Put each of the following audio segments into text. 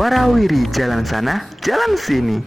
Warawiri jalan sana, jalan sini.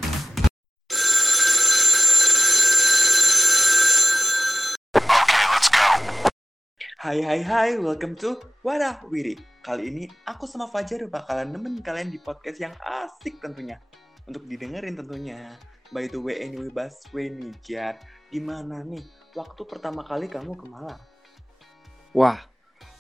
Hai hai hai, welcome to Warawiri. Kali ini aku sama Fajar bakalan nemenin kalian di podcast yang asik tentunya. Untuk didengerin tentunya. By the way, anyway, Baswe Nijar. Gimana nih, waktu pertama kali kamu ke Malang? Wah,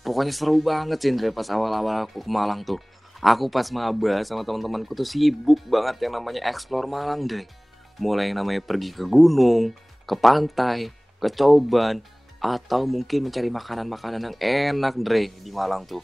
pokoknya seru banget sih Indra pas awal-awal aku ke Malang tuh. Aku pas maba sama teman-temanku tuh sibuk banget yang namanya explore Malang deh. Mulai yang namanya pergi ke gunung, ke pantai, ke coban, atau mungkin mencari makanan-makanan yang enak Dre di Malang tuh.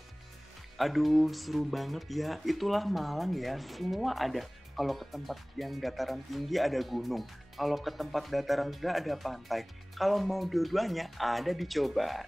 Aduh, seru banget ya. Itulah Malang ya, semua ada. Kalau ke tempat yang dataran tinggi ada gunung. Kalau ke tempat dataran rendah ada pantai. Kalau mau dua-duanya ada di Coban.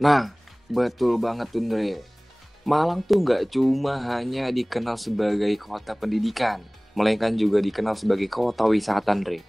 Nah, betul banget tuh Dre. Malang tuh nggak cuma hanya dikenal sebagai kota pendidikan, melainkan juga dikenal sebagai kota wisata Dre.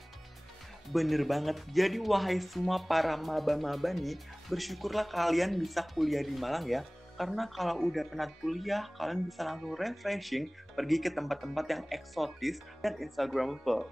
Bener banget. Jadi wahai semua para maba-maba nih, bersyukurlah kalian bisa kuliah di Malang ya. Karena kalau udah penat kuliah, kalian bisa langsung refreshing, pergi ke tempat-tempat yang eksotis dan instagramable.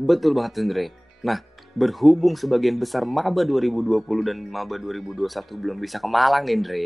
Betul banget Andre. Nah, berhubung sebagian besar maba 2020 dan maba 2021 belum bisa ke Malang nih Andre,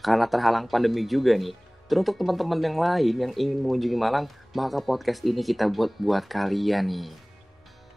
karena terhalang pandemi juga nih. Terus untuk teman-teman yang lain yang ingin mengunjungi Malang, maka podcast ini kita buat buat kalian nih.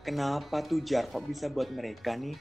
Kenapa tuh Jar kok bisa buat mereka nih?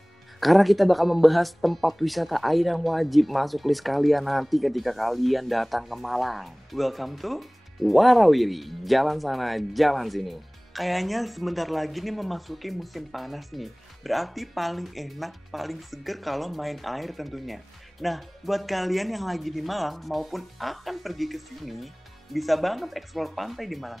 Karena kita bakal membahas tempat wisata air yang wajib masuk list kalian nanti ketika kalian datang ke Malang. Welcome to Warawiri, jalan sana, jalan sini. Kayaknya sebentar lagi nih memasuki musim panas nih. Berarti paling enak, paling seger kalau main air tentunya. Nah, buat kalian yang lagi di Malang maupun akan pergi ke sini, bisa banget eksplor pantai di Malang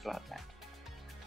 Selatan.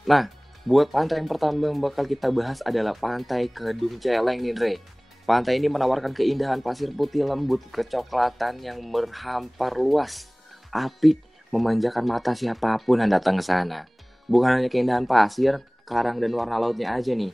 Nah, buat pantai yang pertama yang bakal kita bahas adalah pantai Kedung Celeng nih, Dre. Pantai ini menawarkan keindahan pasir putih lembut kecoklatan yang berhampar luas. Apik memanjakan mata siapa pun yang datang ke sana. Bukan hanya keindahan pasir, karang dan warna lautnya aja nih.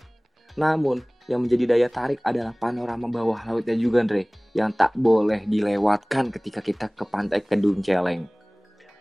Namun, yang menjadi daya tarik adalah panorama bawah lautnya juga, Andre, yang tak boleh dilewatkan ketika kita ke pantai Kedung Celeng.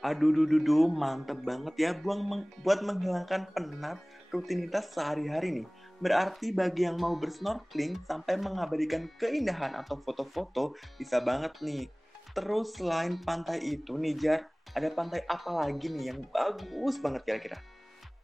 Aduh, duh, duh, duh, mantep banget ya buang meng buat menghilangkan penat rutinitas sehari-hari nih. Berarti bagi yang mau bersnorkeling sampai mengabadikan keindahan atau foto-foto bisa banget nih. Terus selain pantai itu nih Jar, ada pantai apa lagi nih yang bagus banget kira-kira?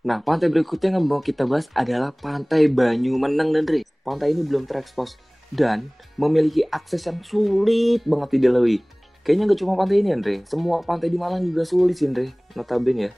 Nah, pantai berikutnya yang mau kita bahas adalah Pantai Banyu Meneng, Andre. Pantai ini belum terekspos dan memiliki akses yang sulit banget dilalui. Kayaknya nggak cuma pantai ini, Andre. Semua pantai di Malang juga sulit Andre. Notabene ya.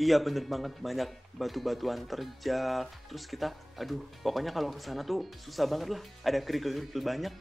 Iya bener banget banyak batu-batuan terjal. Terus kita, aduh, pokoknya kalau ke sana tuh susah banget lah. Ada kerikil-kerikil banyak.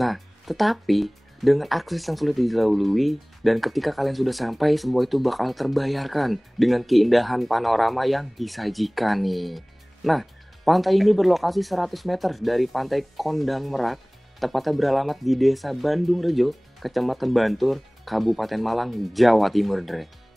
Nah, tetapi dengan akses yang sulit dilalui dan ketika kalian sudah sampai semua itu bakal terbayarkan dengan keindahan panorama yang disajikan nih. Nah, pantai ini berlokasi 100 meter dari pantai Kondang Merak, tepatnya beralamat di Desa Bandung Rejo, Kecamatan Bantur, Kabupaten Malang, Jawa Timur, Dre.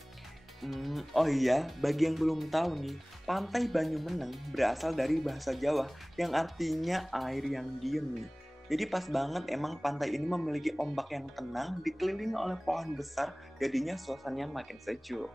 Hmm, oh iya, bagi yang belum tahu nih, Pantai Banyu Meneng berasal dari bahasa Jawa yang artinya air yang diem nih. Jadi pas banget emang pantai ini memiliki ombak yang tenang, dikelilingi oleh pohon besar, jadinya suasananya makin sejuk.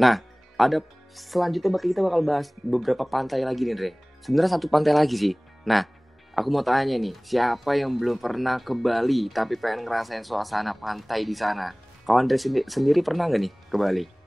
Nah, ada selanjutnya bakal kita bakal bahas beberapa pantai lagi nih, Dre. Sebenarnya satu pantai lagi sih. Nah, aku mau tanya nih, siapa yang belum pernah ke Bali tapi pengen ngerasain suasana pantai di sana? Kalau Andre sendi- sendiri pernah nggak nih ke Bali?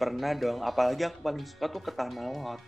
Pernah dong, apalagi aku paling suka tuh ke Tanah Lot.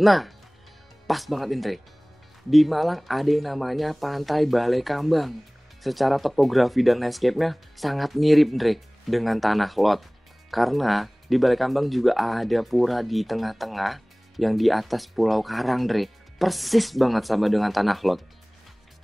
Nah, pas banget Indre. Di Malang ada yang namanya Pantai Balai Kambang. Secara topografi dan landscape-nya sangat mirip Indre dengan Tanah Lot. Karena di Balai Kambang juga ada pura di tengah-tengah yang di atas Pulau Karang, Dre. Persis banget sama dengan Tanah Lot.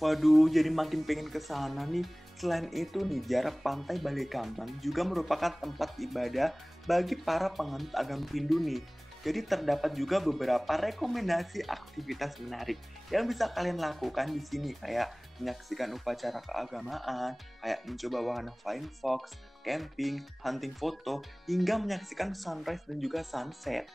Waduh, jadi makin pengen ke sana nih. Selain itu nih, jarak pantai Balai Kambang juga merupakan tempat ibadah bagi para penganut agama Hindu nih. Jadi terdapat juga beberapa rekomendasi aktivitas menarik yang bisa kalian lakukan di sini kayak menyaksikan upacara keagamaan, kayak mencoba wahana flying fox, camping, hunting foto, hingga menyaksikan sunrise dan juga sunset.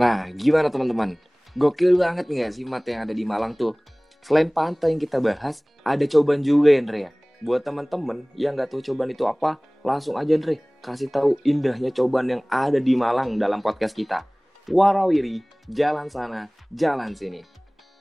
Nah, gimana teman-teman? Gokil banget nggak sih mata yang ada di Malang tuh? Selain pantai yang kita bahas, ada coban juga ya, Andre ya. Buat teman-teman yang nggak tahu coban itu apa, langsung aja Andre kasih tahu indahnya coban yang ada di Malang dalam podcast kita. Warawiri, jalan sana, jalan sini.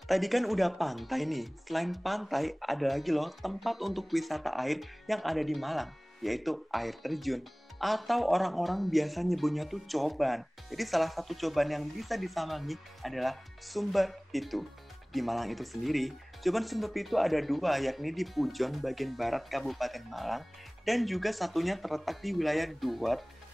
Tadi kan udah pantai nih. Selain pantai, ada lagi loh tempat untuk wisata air yang ada di Malang, yaitu air terjun atau orang-orang biasa nyebutnya tuh coban. Jadi salah satu coban yang bisa disambangi adalah Sumber Pitu. Di Malang itu sendiri, coban Sumber Pitu ada dua, yakni di Pujon bagian barat Kabupaten Malang, dan juga satunya terletak di wilayah Duat,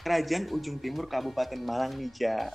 Kerajaan Ujung Timur Kabupaten Malang, Nijar.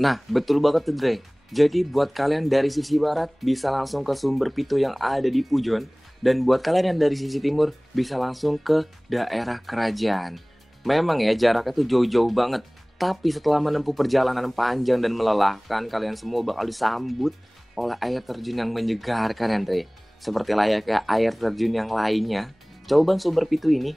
Nah, betul banget tuh, Dre. Jadi buat kalian dari sisi barat bisa langsung ke sumber pitu yang ada di Pujon, dan buat kalian yang dari sisi timur bisa langsung ke daerah kerajaan. Memang ya jaraknya tuh jauh-jauh banget. Tapi setelah menempuh perjalanan panjang dan melelahkan, kalian semua bakal disambut oleh air terjun yang menyegarkan, Andre. Seperti layaknya air terjun yang lainnya, Coban Sumber Pitu ini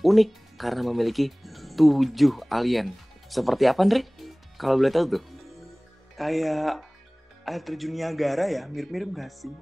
unik karena memiliki tujuh alien. Seperti apa, Andre? Kalau boleh tahu tuh. Kayak air terjun Niagara ya, mirip-mirip gak sih?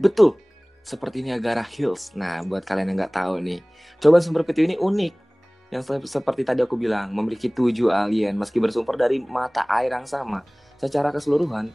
Betul, seperti Niagara Hills. Nah, buat kalian yang nggak tahu nih, Coban Sumber Pitu ini unik yang seperti tadi aku bilang memiliki tujuh alien meski bersumber dari mata air yang sama. Secara keseluruhan,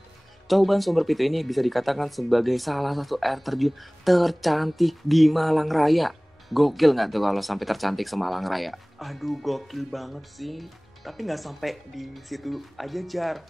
Coban Sumber Pitu ini bisa dikatakan sebagai salah satu air terjun tercantik di Malang Raya. Gokil nggak tuh kalau sampai tercantik semalang Raya? Aduh, gokil banget sih. Tapi nggak sampai di situ aja, Jar.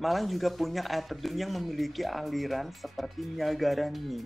Malang juga punya air terjun yang memiliki aliran seperti Niagara nih,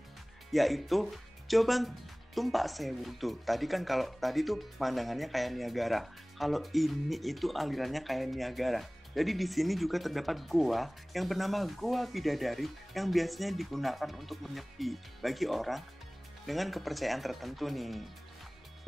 yaitu Coban Tumpak Sewu tuh. Tadi kan kalau tadi tuh pandangannya kayak Niagara. Kalau ini itu alirannya kayak Niagara. Jadi di sini juga terdapat goa yang bernama Goa Bidadari yang biasanya digunakan untuk menyepi bagi orang dengan kepercayaan tertentu nih.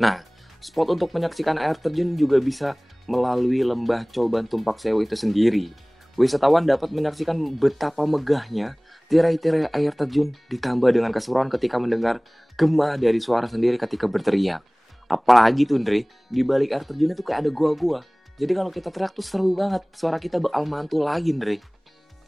Nah, spot untuk menyaksikan air terjun juga bisa melalui lembah Coban Tumpak Sewu itu sendiri. Wisatawan dapat menyaksikan betapa megahnya tirai-tirai air terjun ditambah dengan keseruan ketika mendengar gema dari suara sendiri ketika berteriak. Apalagi tuh Andre, di balik air terjun itu kayak ada gua-gua. Jadi kalau kita teriak tuh seru banget, suara kita bakal mantul lagi Andre.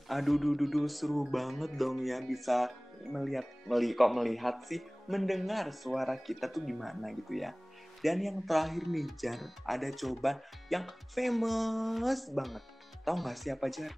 Aduh, duh, duh, duh, seru banget dong ya bisa melihat, meli kok melihat sih, mendengar suara kita tuh gimana gitu ya. Dan yang terakhir nih Jar, ada coba yang famous banget. Tahu nggak siapa Jar?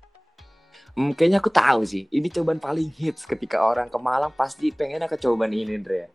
Hmm, kayaknya aku tahu sih. Ini cobaan paling hits ketika orang ke Malang pasti pengen ke cobaan ini, Andre.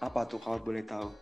Apa tuh kalau boleh tahu?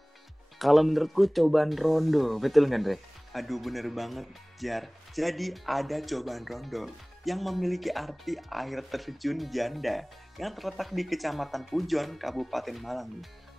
Kalau menurutku cobaan rondo, betul nggak, Andre? Aduh, bener banget, Jar. Jadi ada cobaan rondo yang memiliki arti air terjun janda yang terletak di Kecamatan Pujon, Kabupaten Malang.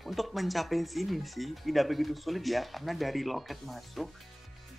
Untuk mencapai sini sih tidak begitu sulit ya, karena dari loket masuk,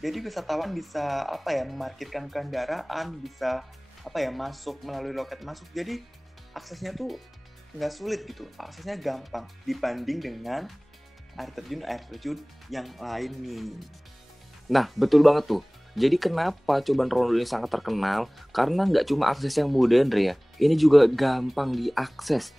jadi wisatawan bisa apa ya memarkirkan kendaraan, bisa apa ya masuk melalui loket masuk jadi aksesnya tuh nggak sulit gitu aksesnya gampang dibanding dengan air terjun air terjun yang lain nih nah betul banget tuh jadi kenapa Coban Rondo ini sangat terkenal? Karena nggak cuma akses yang mudah, Andre ya. Ini juga gampang diakses.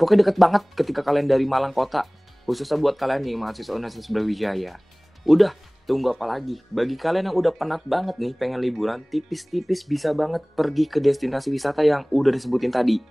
Pokoknya deket banget ketika kalian dari Malang kota. Khususnya buat kalian nih mahasiswa Universitas Brawijaya. Udah Tunggu apa lagi? Bagi kalian yang udah penat banget nih pengen liburan, tipis-tipis bisa banget pergi ke destinasi wisata yang udah disebutin tadi.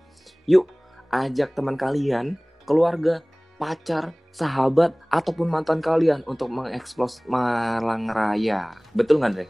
Yuk, ajak teman kalian, keluarga, pacar, sahabat, ataupun mantan kalian untuk mengeksplos Malang Raya. Betul nggak, Dre?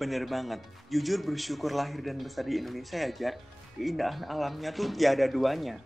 Bener banget. Jujur bersyukur lahir dan besar di Indonesia ya, Jar. Keindahan alamnya tuh tiada duanya.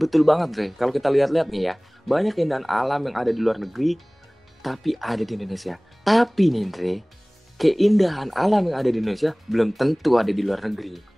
Betul banget, Dre. Kalau kita lihat-lihat nih ya, banyak keindahan alam yang ada di luar negeri, tapi ada di Indonesia. Tapi nih Andre, keindahan alam yang ada di Indonesia belum tentu ada di luar negeri.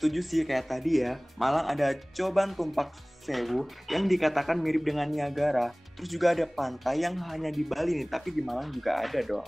Setuju sih kayak tadi ya, Malang ada Coban Tumpak Sewu yang dikatakan mirip dengan Niagara. Terus juga ada pantai yang hanya di Bali nih, tapi di Malang juga ada dong.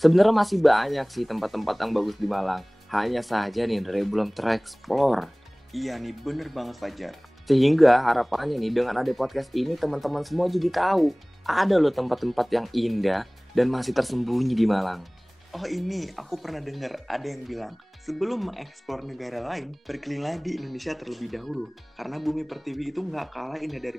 Sebenarnya masih banyak sih tempat-tempat yang bagus di Malang. Hanya saja nih Andre belum tereksplor. Iya nih, bener banget Fajar. Sehingga harapannya nih dengan ada podcast ini teman-teman semua jadi tahu ada loh tempat-tempat yang indah dan masih tersembunyi di Malang. Oh ini, aku pernah dengar ada yang bilang, sebelum mengeksplor negara lain, berkelilinglah di Indonesia terlebih dahulu. Karena bumi pertiwi itu nggak kalah indah dari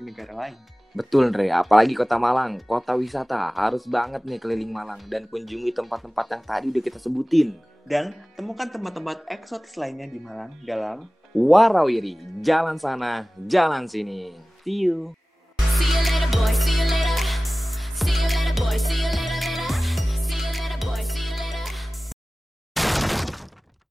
negara lain. Betul, Andre. Apalagi kota Malang, kota wisata. Harus banget nih keliling Malang dan kunjungi tempat-tempat yang tadi udah kita sebutin. Dan temukan tempat-tempat eksotis lainnya di Malang dalam Warawiri, jalan sana, jalan sini. See you.